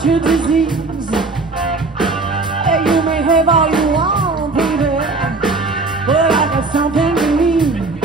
about your disease. Hey, you may have all you want, baby, but I got something to leave.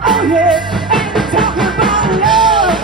Oh yeah, ain't talking about love.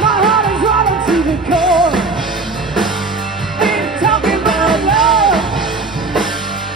My heart is running to the core. Ain't talking about love.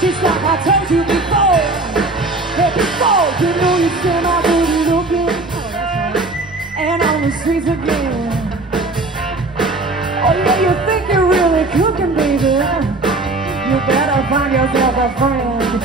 Just like I told you before. Hey, before you know you still my booty looking. And on the streets again. Oh yeah, you think you're really cooking, baby. You better find yourself a friend.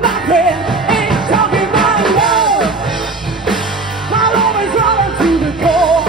My friend ain't talking about love. My love is running to the core.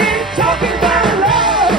Ain't talking about love.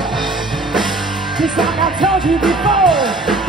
Just like I told you before.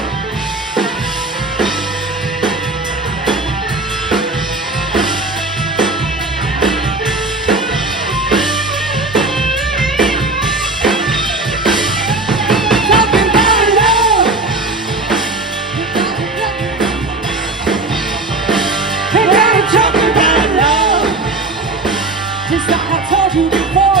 You before,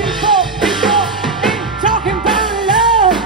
before, before. Ain't talking about love.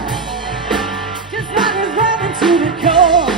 Just like it's running to the core.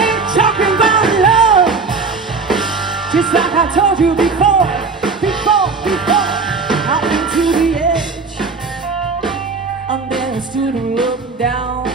Ain't talking about love. Just like I told you before, before, before. Out into the edge. And then I stood and looked down.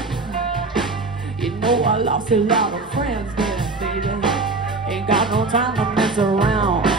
You know I lost a lot of friends there, baby. Ain't got no time to mess around.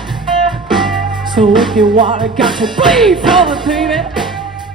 So if you want it, got to bleed for it, baby.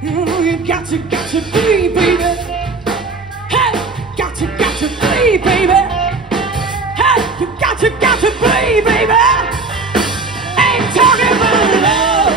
Mm, you got to, got to bleed, baby. Hey, got to, got to bleed, baby. Hey, you got to, got to bleed, baby. Ain't talking about love.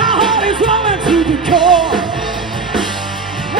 My heart is warming to the core.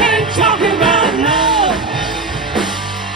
Ain't talking about love.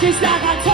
Just like I told